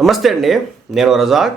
నమస్తే అండి నేను రజాక్.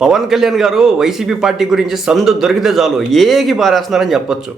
పవన్ కళ్యాణ్ గారు వైసీపీ పార్టీ గురించి సందు దొరికితే చాలు ఏగి పారేస్తున్నారని చెప్పొచ్చు.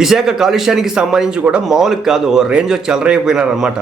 విశాఖ కాలుష్యానికి సంబంధించి కూడా మామూలుగా కాదు ఓ రేంజ్ చెలరైపోయినారనమాట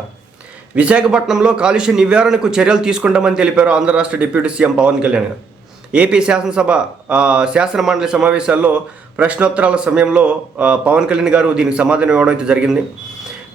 విశాఖపట్నంలో కాలుష్య నివారణకు చర్యలు తీసుకుంటామని తెలిపారు ఆంధ్ర రాష్ట్ర డిప్యూటీ సీఎం పవన్ కళ్యాణ్. గారు ఏపీ శాసనసభ శాసన మండలి సమావేశాల్లో ప్రశ్నోత్తరాల సమయంలో పవన్ కళ్యాణ్ గారు దీనికి సమాధానం ఇవ్వడం అయితే జరిగింది.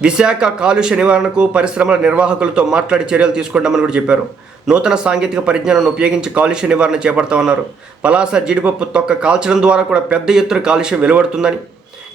విశాఖ కాలుష్య నివారణకు పరిశ్రమల నిర్వాహకులతో మాట్లాడి చర్యలు తీసుకుంటామని కూడా చెప్పారు. నూతన సాంకేతిక పరిజ్ఞానాన్ని ఉపయోగించి కాలుష్య నివారణ చేపడతామన్నారు. పలాస జీడిపప్పు తొక్క కాల్చడం ద్వారా కూడా పెద్ద ఎత్తున కాలుష్యం వెలువడుతుందని.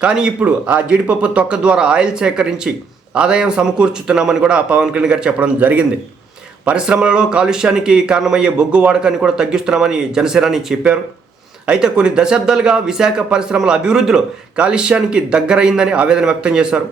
కానీ ఇప్పుడు ఆ జీడిపప్పు తొక్క ద్వారా ఆయిల్ సేకరించి ఆదాయం సమకూర్చుతున్నామని కూడా పవన్ కళ్యాణ్ గారు చెప్పడం జరిగింది. పరిశ్రమలలో కాలుష్యానికి కారణమయ్యే బొగ్గు వాడకాన్ని కూడా తగ్గిస్తున్నామని జనసేనాని చెప్పారు. అయితే కొన్ని దశాబ్దాలుగా విశాఖ పరిశ్రమల అభివృద్ధిలో కాలుష్యానికి దగ్గరైందని ఆవేదన వ్యక్తం చేశారు.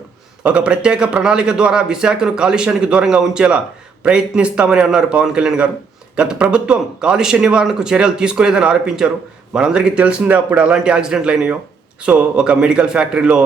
ఒక ప్రత్యేక ప్రణాళిక ద్వారా విశాఖను కాలుష్యానికి దూరంగా ఉంచేలా ప్రయత్నిస్తామని అన్నారు పవన్ కళ్యాణ్ గారు. గత ప్రభుత్వం కాలుష్య నివారణకు చర్యలు తీసుకోలేదని ఆరోపించారు. మనందరికీ తెలిసిందే అప్పుడు అలాంటి యాక్సిడెంట్లు అయినాయో. సో ఒక మెడికల్ ఫ్యాక్టరీలో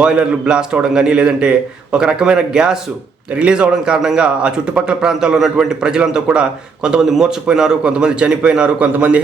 బాయిలర్లు బ్లాస్ట్ అవడం కానీ లేదంటే ఒక రకమైన గ్యాస్ రిలీజ్ అవడం కారణంగా ఆ చుట్టుపక్కల ప్రాంతాల్లో ఉన్నటువంటి ప్రజలంతా కూడా కొంతమంది మూర్చిపోయినారు కొంతమంది చనిపోయినారు కొంతమంది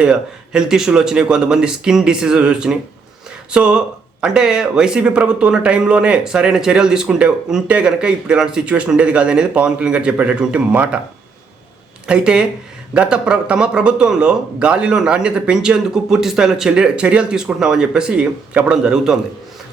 హెల్త్ ఇష్యూలు వచ్చినాయి కొంతమంది స్కిన్ డిసీజెస్ వచ్చినాయి. సో అంటే వైసీపీ ప్రభుత్వం ఉన్న టైంలోనే సరైన చర్యలు తీసుకుంటే ఉంటే కనుక ఇప్పుడు ఇలాంటి సిచ్యువేషన్ ఉండేది కాదనేది పవన్ కళ్యాణ్ గారు చెప్పేటటువంటి మాట. అయితే గత ప్ర తమ ప్రభుత్వంలో గాలిలో నాణ్యత పెంచేందుకు పూర్తి స్థాయిలో చర్యలు తీసుకుంటున్నామని చెప్పేసి చెప్పడం జరుగుతోంది.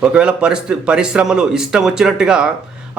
ఒకవేళ పరిస్థితి పరిశ్రమలు ఇష్టం వచ్చినట్టుగా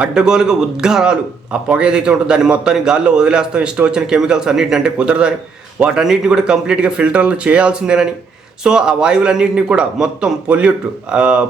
అడ్డగోలుగా ఉద్గారాలు ఆ పొగ ఏదైతే ఉంటుందో దాన్ని మొత్తాన్ని గాల్లో వదిలేస్తాం ఇష్టం వచ్చిన కెమికల్స్ అన్నిటిని అంటే కుదరదని వాటన్నిటిని కూడా కంప్లీట్గా ఫిల్టర్లు చేయాల్సిందేనని సో ఆ వాయువులన్నింటినీ కూడా మొత్తం పొల్యూట్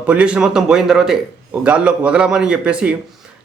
పొల్యూషన్ మొత్తం పోయిన తర్వాతే గాల్లోకి వదలమని చెప్పేసి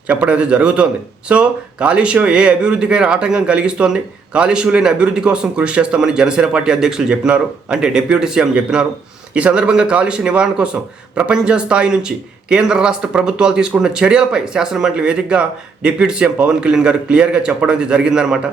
చెప్పడం అయితే జరుగుతోంది. సో కాలుష్యం ఏ అభివృద్ధికైనా ఆటంకం కలిగిస్తోంది. కాలుష్యం లేని అభివృద్ధి కోసం కృషి చేస్తామని జనసేన పార్టీ అధ్యక్షులు చెప్పినారు. అంటే డిప్యూటీ సీఎం చెప్పినారు. ఈ సందర్భంగా కాలుష్య నివారణ కోసం ప్రపంచ స్థాయి నుంచి కేంద్ర రాష్ట్ర ప్రభుత్వాలు తీసుకుంటున్న చర్యలపై శాసనమండలి వేదికగా డిప్యూటీ సీఎం పవన్ కళ్యాణ్ గారు క్లియర్గా చెప్పడం అయితే జరిగిందనమాట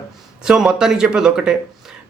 సో మొత్తానికి చెప్పేది ఒకటే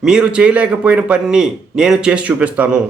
మీరు చేయలేకపోయిన పనిని నేను చేసి చూపిస్తాను.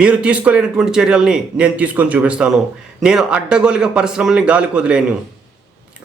మీరు తీసుకోలేనటువంటి చర్యల్ని నేను తీసుకొని చూపిస్తాను. నేను అడ్డగోలుగా పరిశ్రమల్ని గాలి వదిలేను.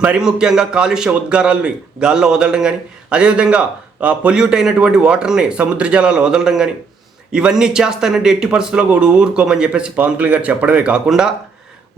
మరి ముఖ్యంగా కాలుష్య ఉద్గారాలని గాల్లో వదలడం కానీ అదేవిధంగా పొల్యూట్ అయినటువంటి వాటర్ని సముద్ర జలాల్లో వదలడం కానీ ఇవన్నీ చేస్తానంటే ఎట్టి పరిస్థితుల్లో కూడా ఊరుకోమని చెప్పేసి పవన్ కళ్యాణ్ గారు చెప్పడమే కాకుండా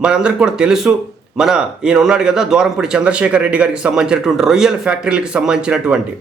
మనందరికి కూడా తెలుసు మన ఈయన ఉన్నాడు కదా ద్వారంపూడి చంద్రశేఖర్ రెడ్డి గారికి సంబంధించినటువంటి రొయ్యల ఫ్యాక్టరీలకు సంబంధించినటువంటి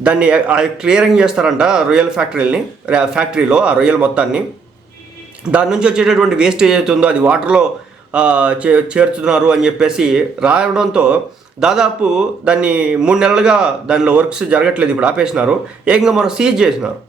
దాన్ని క్లియరింగ్ చేస్తారంట రొయ్యల ఫ్యాక్టరీని ఫ్యాక్టరీలో ఆ రొయ్యల మొత్తాన్ని. దాని నుంచి వచ్చేటటువంటి వేస్టేజ్ అయితే ఉందో అది వాటర్లో చే చేర్చుతున్నారు అని చెప్పేసి రావడంతో దాదాపు దాన్ని మూడు నెలలుగా దానిలో వర్క్స్ జరగట్లేదు ఇప్పుడు ఆపేసినారు. ఏకంగా మనం సీజ్ చేసినారు.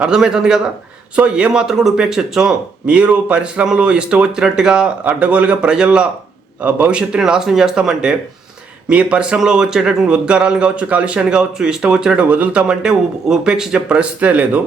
అర్థమవుతుంది కదా? సో ఏమాత్రం కూడా ఉపేక్షించాం. మీరు పరిశ్రమలు ఇష్టం వచ్చినట్టుగా అడ్డగోలుగా ప్రజల భవిష్యత్తుని నాశనం చేస్తామంటే మీ పరిశ్రమలో వచ్చేటటువంటి ఉద్గారాలను కావచ్చు కాలుష్యాన్ని కావచ్చు ఇష్టం వచ్చినట్టు వదులుతామంటే ఉపేక్షించే పరిస్థితే లేదు.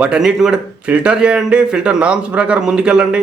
వాటన్నిటిని కూడా ఫిల్టర్ చేయండి ఫిల్టర్ నామ్స్ ప్రకారం ముందుకెళ్ళండి.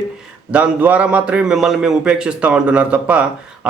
దాని ద్వారా మాత్రమే మిమ్మల్ని మేము ఉపేక్షిస్తాం అంటున్నారు తప్ప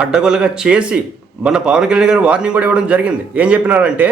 అడ్డగోలుగా చేసి మన పవన్ కళ్యాణ్ గారు వార్నింగ్ కూడా ఇవ్వడం జరిగింది. ఏం చెప్పినారంటే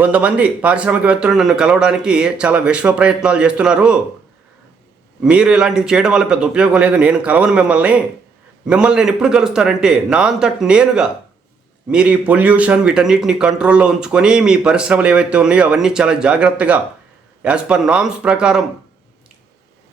కొంతమంది పారిశ్రామికవేత్తలు నన్ను కలవడానికి చాలా విశ్వ ప్రయత్నాలు చేస్తున్నారు. మీరు ఇలాంటివి చేయడం వల్ల పెద్ద ఉపయోగం లేదు నేను కలవను మిమ్మల్ని. మిమ్మల్ని నేను ఎప్పుడు కలుస్తానంటే నా అంతట నేనుగా మీరు ఈ పొల్యూషన్ వీటన్నిటిని కంట్రోల్లో ఉంచుకొని మీ పరిశ్రమలు ఏవైతే ఉన్నాయో అవన్నీ చాలా జాగ్రత్తగా యాజ్ పర్ నామ్స్ ప్రకారం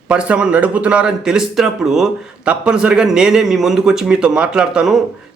పరిశ్రమను నడుపుతున్నారని తెలుస్తున్నప్పుడు తప్పనిసరిగా నేనే మీ ముందుకు వచ్చి మీతో మాట్లాడతాను.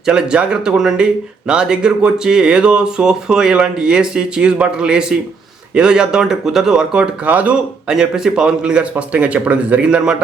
చాలా జాగ్రత్తగా ఉండండి. నా దగ్గరకు వచ్చి ఏదో సోఫా ఇలాంటి ఏసీ చీజ్ బటర్లు వేసి ఏదో చేద్దామంటే కుదరదు వర్కౌట్ కాదు అని చెప్పేసి పవన్ కళ్యాణ్ గారు స్పష్టంగా చెప్పడం జరిగిందనమాట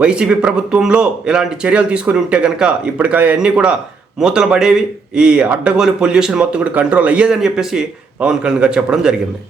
వైసీపీ ప్రభుత్వంలో ఇలాంటి చర్యలు తీసుకొని ఉంటే కనుక ఇప్పటికీ అన్నీ కూడా మూతలు పడేవి. ఈ అడ్డగోలు పొల్యూషన్ మొత్తం కూడా కంట్రోల్ అయ్యేదని చెప్పేసి పవన్ కళ్యాణ్ గారు చెప్పడం జరిగింది.